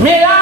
Mia.